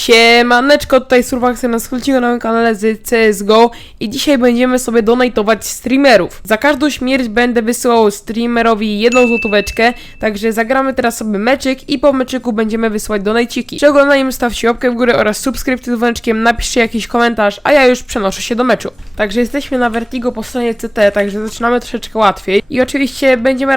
Siemaneczko, tutaj Surfaxer na skróciku na moim kanale z CSGO i dzisiaj będziemy sobie donatować streamerów. Za każdą śmierć będę wysyłał streamerowi jedną złotóweczkę, także zagramy teraz sobie meczyk i po meczyku będziemy wysyłać donajciki. Przy oglądaniu stawcie łapkę w górę oraz subskrypcję z dzwoneczkiem, napiszcie jakiś komentarz, a ja już przenoszę się do meczu. Także jesteśmy na Vertigo po stronie CT, także zaczynamy troszeczkę łatwiej i oczywiście będziemy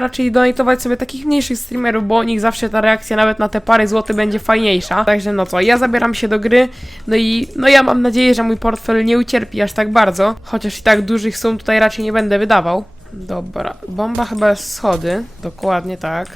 raczej donatować sobie takich mniejszych streamerów, bo u nich zawsze ta reakcja nawet na te pary złoty będzie fajniejsza. Także no co, ja zabieram się do gry, no i no ja mam nadzieję, że mój portfel nie ucierpi aż tak bardzo, chociaż i tak dużych sum tutaj raczej nie będę wydawał. Dobra, bomba chyba z schody, dokładnie tak.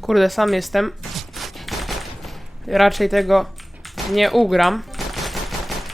Kurde, sam jestem. Raczej tego nie ugram.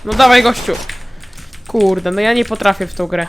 No dawaj gościu. Kurde, no ja nie potrafię w tą grę.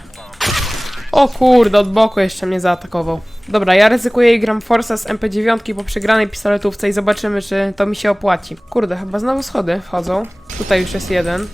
O kurde, od boku jeszcze mnie zaatakował. Dobra, ja ryzykuję i gram Forza z MP9 po przegranej pistoletówce i zobaczymy, czy to mi się opłaci. Kurde, chyba znowu schody wchodzą. Tutaj już jest jeden.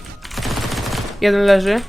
Jeden leży.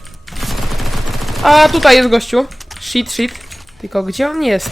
A, tutaj jest gościu. Shit, shit. Tylko gdzie on jest?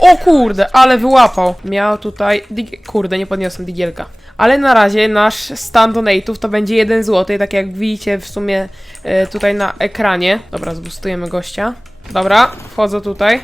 O kurde, ale wyłapał. Miał tutaj... Kurde, nie podniosłem digielka. Ale na razie nasz stan donate'ów to będzie 1 zł, tak jak widzicie w sumie e, tutaj na ekranie. Dobra, zbustujemy gościa. Dobra, wchodzę tutaj.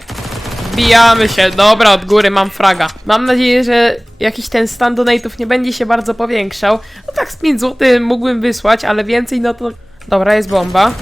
Wbijamy się, dobra, od góry mam fraga. Mam nadzieję, że jakiś ten stan donate'ów nie będzie się bardzo powiększał. No tak z 5 zł mógłbym wysłać, ale więcej no to... Dobra, jest bomba.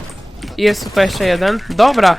Jest tutaj jeszcze jeden. Dobra,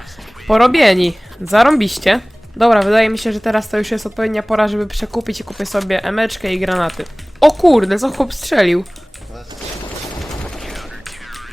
porobieni. Zarąbiście. Dobra, wydaje mi się, że teraz to już jest odpowiednia pora, żeby przekupić i kupię sobie emeczkę i granaty. O kurde, co chłop strzelił?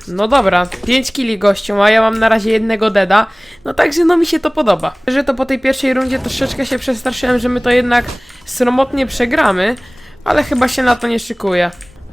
No dobra, 5 kili gościu, a ja mam na razie jednego deda. No także no mi się to podoba. Że to po tej pierwszej rundzie troszeczkę się przestraszyłem, że my to jednak sromotnie przegramy, ale chyba się na to nie szykuję.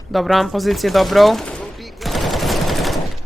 Dobra, mam pozycję dobrą.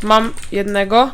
Mam jednego.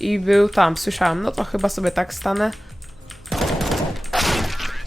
I był tam, słyszałem. No to chyba sobie tak stanę.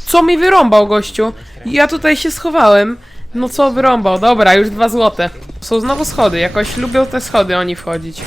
Co mi wyrąbał, gościu? Ja tutaj się schowałem. No co wyrąbał? Dobra, już dwa złote. Są znowu schody, jakoś lubią te schody oni wchodzić.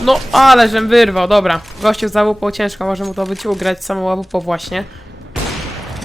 No, ale żem wyrwał, dobra. Gościu za łupą ciężko, może mu to być ugrać samą łupą właśnie.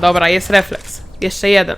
Dobra, jest refleks. Jeszcze jeden.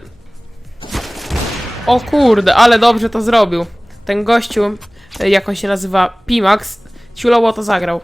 O kurde, ale dobrze to zrobił. Ten gościu, e, jak on się nazywa, Pimax, ciulowo to zagrał.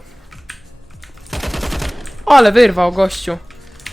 Ale wyrwał gościu.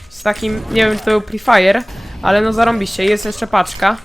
Z takim, nie wiem czy to był Prefire, ale no zarąbiście, jest jeszcze paczka.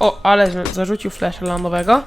O, ale zarzucił flasha lądowego.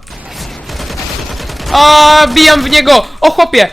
A, bijam w niego! O chłopie!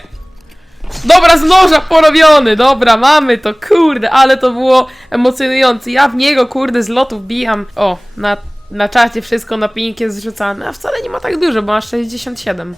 Dobra, z noża porobiony! Dobra, mamy to, kurde, ale to było emocjonujące. Ja w niego, kurde, z lotów bijam. O, na, na czacie wszystko na ping jest zrzucane, a wcale nie ma tak dużo, bo masz 67.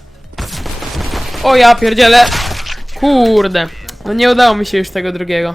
O ja pierdzielę! Kurde, no nie udało mi się już tego drugiego.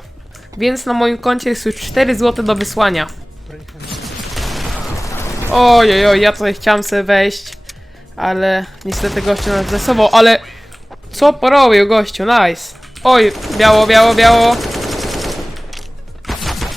Więc na moim koncie jest już 4 zł do wysłania. Ojej, oj, ja tutaj chciałam sobie wejść, ale niestety gościu nas zdesował, ale co porobił gościu, nice. Oj, biało, biało, biało.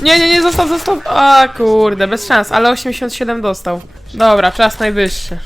Nie, nie, nie, zostaw, zostaw. A kurde, bez szans, ale 87 dostał. Dobra, czas najwyższy.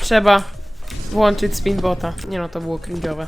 Trzeba włączyć spinbota. Nie no, to było cringe'owe.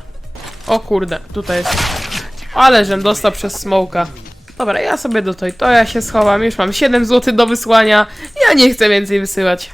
O kurde, tutaj jest. Ale żem dostał przez smoka. Dobra, ja sobie do tej, to ja się schowam, już mam 7 zł do wysłania. Ja nie chcę więcej wysyłać.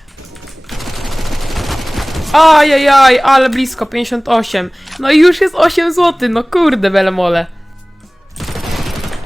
Ajajaj, ale blisko, 58. No i już jest 8 zł, no kurde belemole.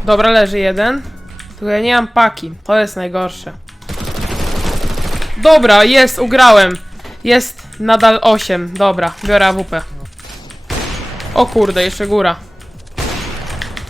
Dobra, leży jeden. Tylko ja nie mam paki, to jest najgorsze. Dobra, jest, ugrałem. Jest nadal 8, dobra, biorę AWP. O kurde, jeszcze góra.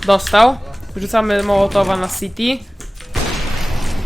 Dostał. Rzucamy Mołotowa na City.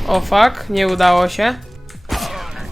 O fuck, nie udało się.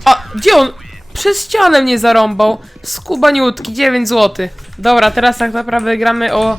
A, gdzie on? Przez ścianę mnie zarąbał. Skubaniutki, 9 zł. Dobra, teraz tak naprawdę gramy o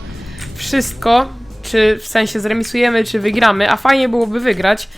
wszystko. Czy w sensie zremisujemy, czy wygramy. A fajnie byłoby wygrać,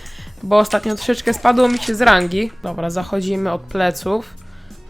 bo ostatnio troszeczkę spadło mi się z rangi. Dobra, zachodzimy od pleców.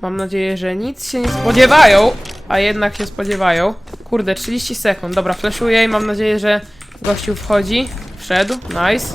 Mam nadzieję, że nic się nie spodziewają, a jednak się spodziewają. Kurde, 30 sekund. Dobra, flashuję i mam nadzieję, że gościu wchodzi. Wszedł, nice.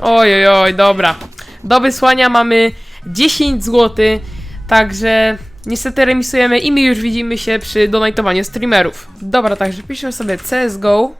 Oj, oj, dobra. Do wysłania mamy 10 zł, także niestety remisujemy i my już widzimy się przy donatowaniu streamerów. Dobra, także piszemy sobie CSGO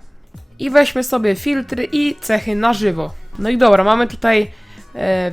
i weźmy sobie filtry i cechy na żywo. No i dobra, mamy tutaj e,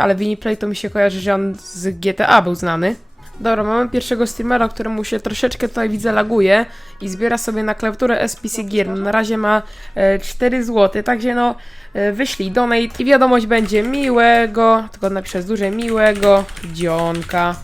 ale Winiplay to mi się kojarzy, że on z GTA był znany. Dobra, mamy pierwszego streamera, któremu się troszeczkę tutaj widzę laguje i zbiera sobie na klawiaturę SPC Gear. Na razie ma e, 4 zł, także no e, wyślij donate i wiadomość będzie miłego, tylko napiszę z dużej miłego dzionka.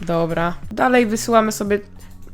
Dobra. Dalej wysyłamy sobie,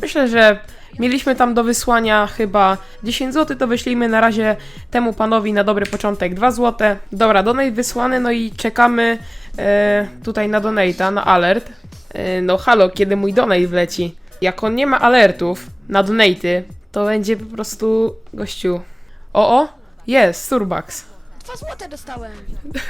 myślę, że mieliśmy tam do wysłania chyba 10 zł, to wyślijmy na razie temu panowi na dobry początek 2 zł. Dobra, donate wysłany, no i czekamy e, tutaj na donate'a, na alert. E, no halo, kiedy mój donate wleci? Jak on nie ma alertów na donaty, to będzie po prostu gościu. O, o, jest, Surbax. Dwa złote dostałem.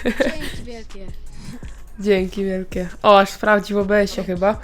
Dzięki wielkie. Dzięki wielkie. O, aż sprawdzi w OBS-ie chyba.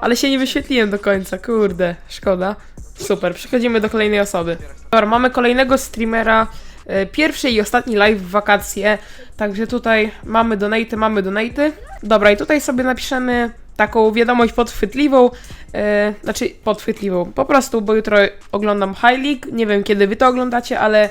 Ale się nie wyświetliłem do końca, kurde, szkoda. Super, przechodzimy do kolejnej osoby. Dobra, mamy kolejnego streamera. E, Pierwszy i ostatni live w wakacje. Także tutaj mamy donaty, mamy donaty. Dobra, i tutaj sobie napiszemy taką wiadomość podchwytliwą. E, znaczy, podchwytliwą. Po prostu, bo jutro oglądam High League. Nie wiem, kiedy wy to oglądacie, ale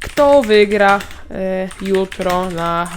kto wygra e, jutro na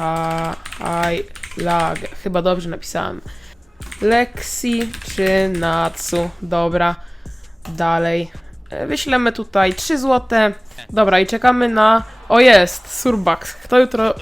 High Lag? Chyba dobrze napisałem. Lexi czy Natsu? Dobra. Dalej. E, Wyślemy tutaj 3 złote. Dobra, i czekamy na... O jest! Surbax. Kto jutro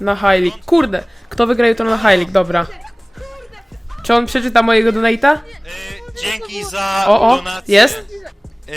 na League? Kurde! Kto wygra jutro na League? Dobra. Czy on przeczyta mojego donate'a? Y, dzięki za O, o, donację. jest? Y,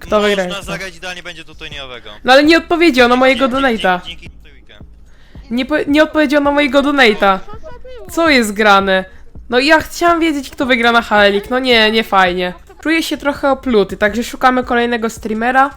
Kto wygra Można zagrać idealnie będzie. No ale nie odpowiedział na mojego donate'a. Dzięki, dzięki trójkę. Nie, po, nie odpowiedział na mojego donate'a. Co jest grane? No ja chciałam wiedzieć, kto wygra na Halik. No nie, nie fajnie. Czuję się trochę opluty, także szukamy kolejnego streamera.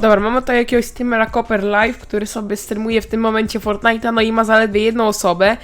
Dobra, mamy tutaj jakiegoś streamera Copper Live, który sobie streamuje w tym momencie Fortnite'a, no i ma zaledwie jedną osobę.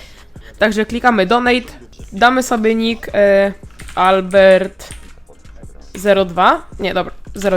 Także klikamy donate, damy sobie nick e, Albert02, nie dobra,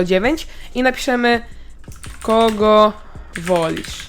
09 i napiszemy kogo wolisz.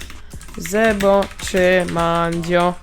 Zebo czy Mandzio.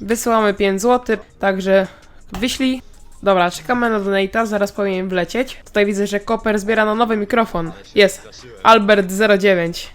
Wysyłamy 5 zł, także wyślij. Dobra, czekamy na donate'a, zaraz powinien wlecieć. Tutaj widzę, że Koper zbiera na nowy mikrofon. Jest. Albert09.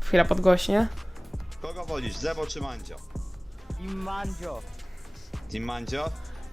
Chwila podgłośnie. Kogo wolisz, Zebo czy Mandzio? I Mandzio. Team Mandzio?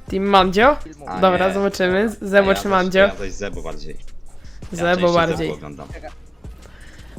Team Mandzio? A Dobra, nie. zobaczymy. A Zebo ja czy Mandzio? Ja coś Zebo bardziej. Ja Zebo częściej bardziej. Zebo oglądam.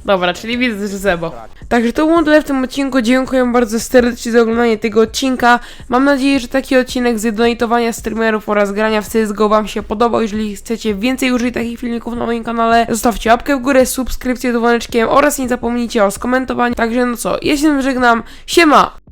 Dobra, czyli widzę, że Zebo. Także to było tyle w tym odcinku. Dziękuję bardzo serdecznie za oglądanie tego odcinka. Mam nadzieję, że taki odcinek z donatowania streamerów oraz grania w CSGO Wam się podobał. Jeżeli chcecie więcej użyć takich filmików na moim kanale, zostawcie łapkę w górę, subskrypcję z dzwoneczkiem oraz nie zapomnijcie o skomentowaniu. Także no co, ja się żegnam. Siema!